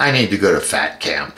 I need to go to fat camp.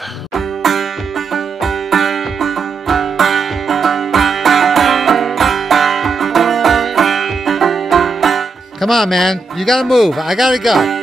Come on, man. You gotta move. I gotta go.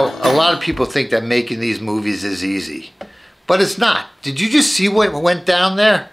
Know, a lot of people think that making these movies is easy, but it's not. Did you just see what went down there?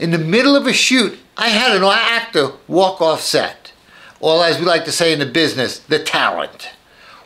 In the middle of a shoot, I had an actor walk off set. Or as we like to say in the business, the talent.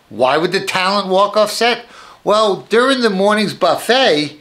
Why would the talent walk off set? Well, during the morning's buffet,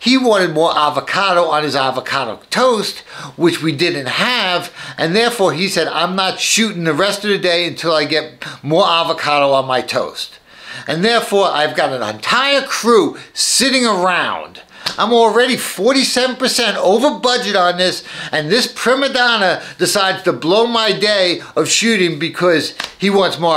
he wanted more avocado on his avocado toast, which we didn't have, and therefore he said, I'm not shooting the rest of the day until I get more avocado on my toast. And therefore, I've got an entire crew sitting around. I'm already 47% over budget on this, and this prima donna decides to blow my day of shooting because he wants more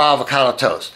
avocado toast.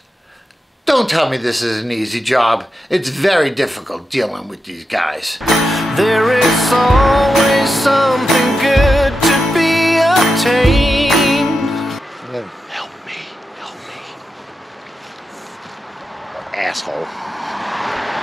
Don't tell me this is an easy job. It's very difficult dealing with these guys. There is always something good to be obtained. Asshole.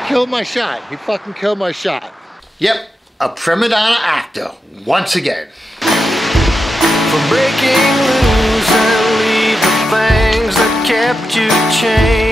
Killed my shot. He fucking killed my shot. Yep, a prima donna actor, once again. For breaking loose and leave the things that kept you chained.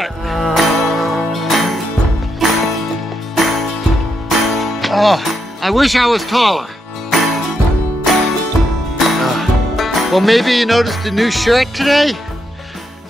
Short. Oh, I wish I was taller. Uh, well, maybe you noticed a new shirt today?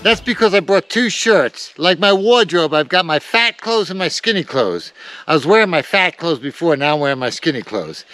That's because I brought two shirts. Like my wardrobe, I've got my fat clothes and my skinny clothes. I was wearing my fat clothes before, now I'm wearing my skinny clothes.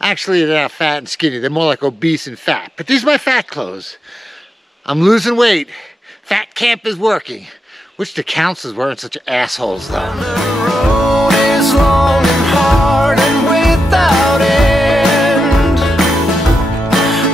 Actually, they're not fat and skinny. They're more like obese and fat. But these are my fat clothes. I'm losing weight. Fat camp is working. Wish the counselors weren't such assholes, though. The road is long and hard and without end.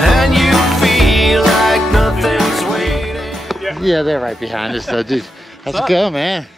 And you feel like nothing's waiting. Yeah, they're right behind us, though, dude. How's it going, man?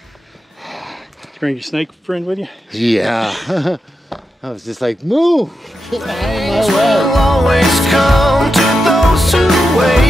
Did you bring your snake friend with you? Yeah. I was just like, move. Get out of Things my will way. always come to those who wait.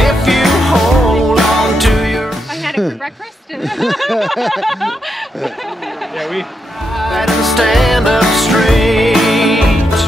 If you hold breakfast. Yeah, we. pride and stand up straight.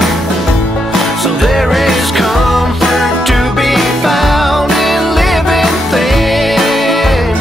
So there is comfort to be found in living thin.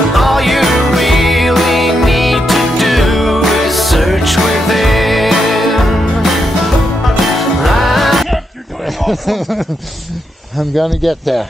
And all you really need to do is search within. I I'm gonna get there.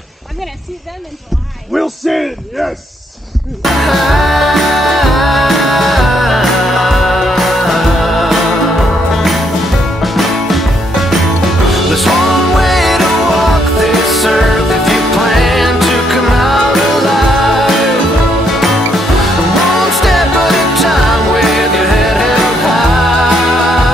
Wilson, yes. Ah.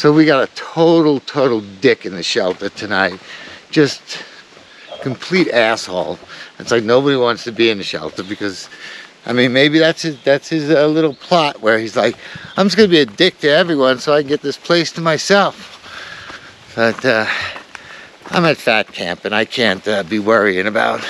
So we got a total, total dick in the shelter tonight. Just complete asshole. It's like nobody wants to be in the shelter because I mean, maybe that's his, that's his uh, little plot where he's like, I'm just gonna be a dick to everyone so I can get this place to myself. But uh, I'm at fat camp and I can't uh, be worrying about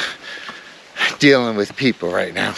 dealing with people right now.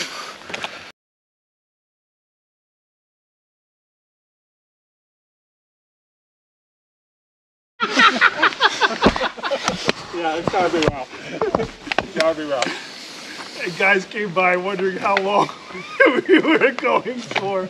Gotta be rough. gotta be rough. And guys came by wondering how long we were going for.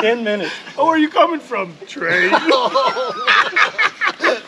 Ten minutes. Oh, where are you coming from? Train. Oh,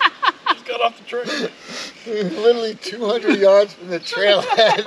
Just got off the train. Literally 200 yards from the trailhead.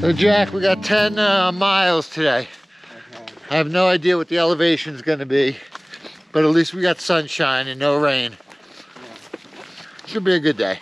So Jack, we got 10 uh, miles today. I have no idea what the elevation is going to be, but at least we got sunshine and no rain. Should be a good day.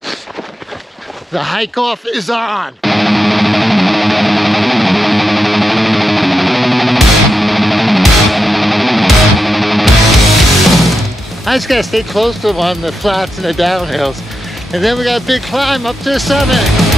The hike off is on. I just gotta stay close to them on the flats and the downhills. And then we got a big climb up to the summit.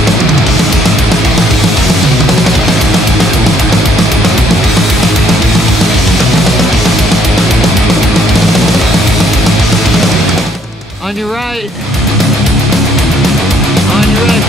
On your right. On your right.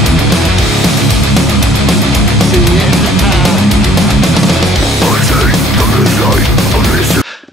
See you in the town.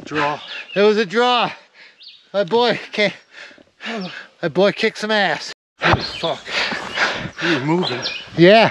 Draw. It was a draw. My boy can't. My boy kicked some ass. Fuck. He was moving. Yeah.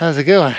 That was a good one.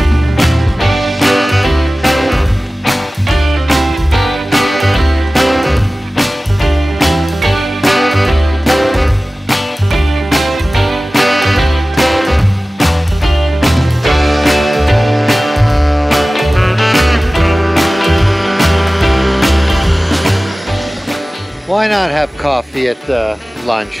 Why not have coffee at uh, lunch?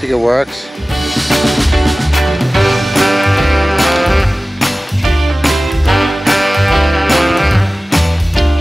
Think it works?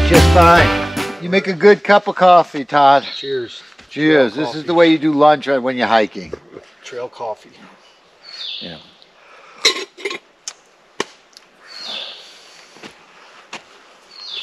Just fine. You make a good cup of coffee, Todd. Cheers. Cheers. Trail This is the way you do lunch when you're hiking. Trail coffee. Yeah.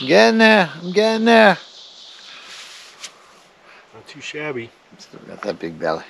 I'm getting there. I'm getting there. Not too shabby. Still got that big belly.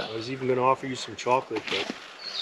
I was even gonna offer you some chocolate, but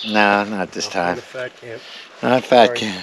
No, not this not time. the fat camp. Not fat Sorry. can.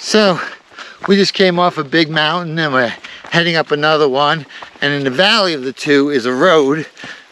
So, we just came off a big mountain and we're heading up another one. And in the valley of the two is a road.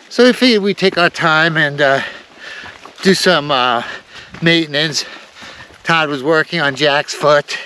So we figured we'd take our time and uh, do some uh, maintenance. Todd was working on Jack's foot.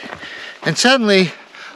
And suddenly,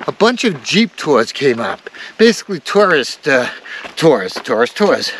a bunch of Jeep tours came up. Basically tourist uh, tours, tourist tours.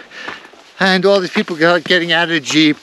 And all these people got getting out of the Jeep.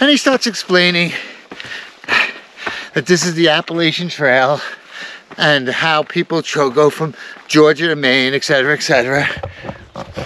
And he starts explaining that this is the Appalachian Trail and how people go from Georgia to Maine, etc., etc.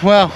Well,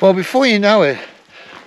well, before you know it,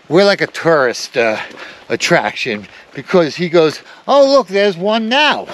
we're like a tourist uh, attraction because he goes, "Oh, look, there's one now."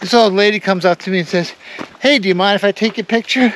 This old lady comes up to me and says, "Hey, do you mind if I take your picture?"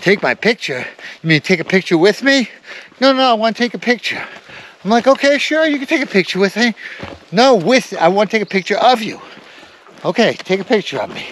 Take my picture? You mean take a picture with me? No, no, I want to take a picture. I'm like, okay, sure, you can take a picture with me. No, with, I want to take a picture of you. Okay, take a picture of me.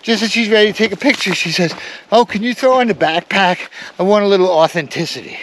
just as she's ready to take a picture, she says, "Oh, can you throw in the backpack? I want a little authenticity."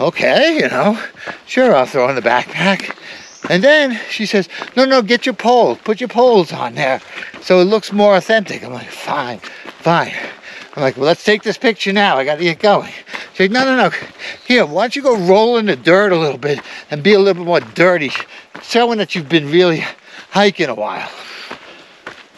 Okay, you know, sure, I'll throw in the backpack. And then she says, "No, no, get your poles. Put your poles on there, so it looks more authentic." I'm like, "Fine, fine." I'm like, "Well, let's take this picture now. I got to get going." She's like, "No, no, no. Here, why don't you go roll in the dirt a little bit and be a little bit more dirty, showing that you've been really hiking a while."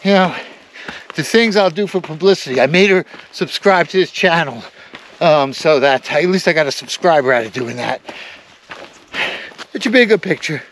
You know, the things I'll do for publicity. I made her subscribe to this channel, um, so that at least I got a subscriber out of doing that. It should be a good picture.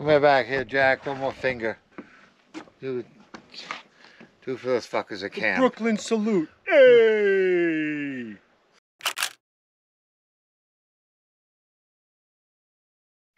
Come right back here, Jack. One more finger. Do, do for those fuckers at camp. Brooklyn salute. Hey!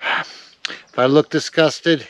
If I look disgusted,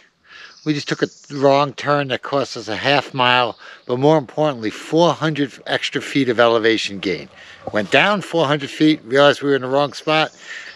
we just took a wrong turn that cost us a half mile, but more importantly, 400 extra feet of elevation gain. Went down 400 feet, realized we were in the wrong spot,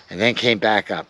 and then came back up.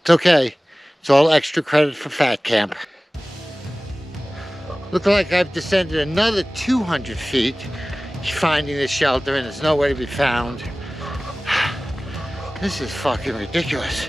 It's okay. It's all extra credit for Fat Camp. Look like I've descended another 200 feet, finding this shelter, and it's nowhere to be found. This is fucking ridiculous.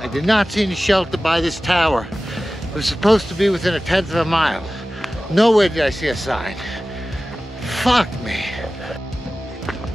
I did not see any shelter by this tower. It was supposed to be within a tenth of a mile. Nowhere did I see a sign. Fuck me.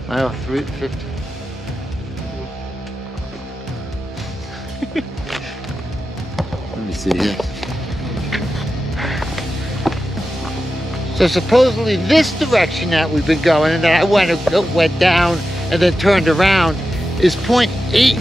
Mile 350. Me see here. So supposedly this direction that we've been going and that I went, uh, went down and then turned around is 0.8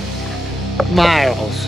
miles.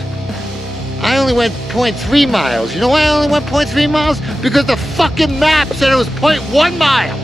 I only went 0.3 miles. You know why I only went 0.3 miles? Because the fucking map said it was 0.1 mile.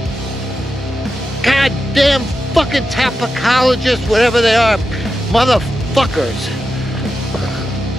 Goddamn fucking tapicologists, whatever they are, motherfuckers.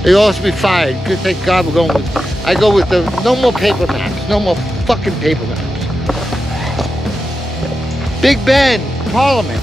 They all should be fired. Good, thank God we're going with, I go with the, no more paper maps. No more fucking paper maps. Big Ben, Parliament,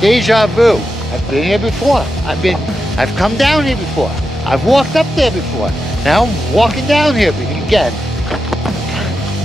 deja vu. I've been here before. I've been, I've come down here before. I've walked up there before. Now I'm walking down here again.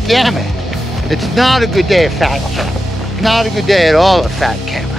Damn it. It's not a good day at Fat. Not a good day at all at Fat Camp.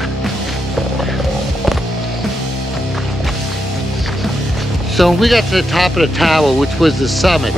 So when we got to the top of the tower, which was the summit,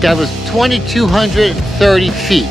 that was 2,230 feet.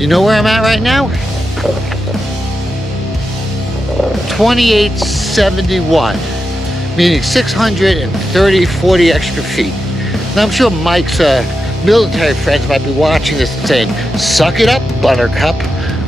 You know where I'm at right now? 2871, meaning 630, 40 extra feet. Now I'm sure Mike's uh, military friends might be watching this and saying, suck it up, Buttercup.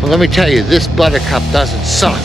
Well, let me tell you, this Buttercup doesn't suck.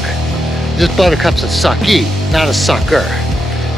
This Buttercup's a sucky, not a sucker.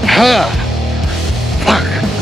Huh.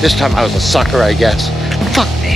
Fuck. This time I was a sucker, I guess. Fuck me.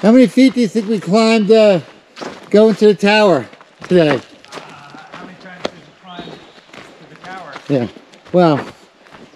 How many feet do you think we climbed uh, going to the tower today? How many times did you climb to the tower? Yeah. Well,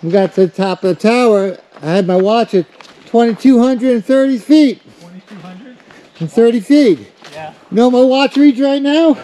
we got to the top of the tower. I had my watch at 2,230 feet 2,200? and 30 feet. Yeah. You know my watch reads right now?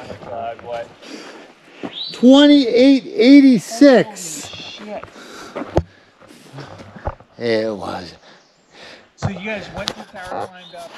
God, what? 2886. Shit. It was. So you guys went to tower, climbed up.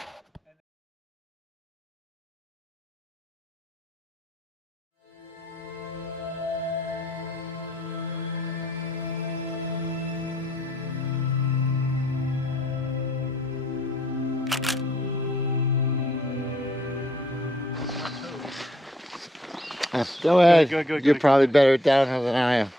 Go ahead. good, good, You're good, probably better at downhill than I am.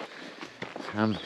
I'm,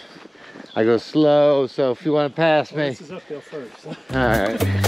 I go slow, so if you want to pass me. This is uphill first. All right.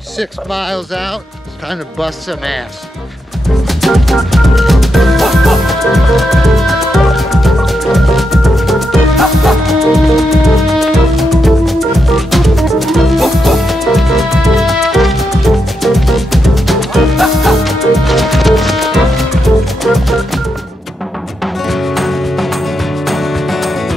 1.6 miles out. It's time to bust some ass.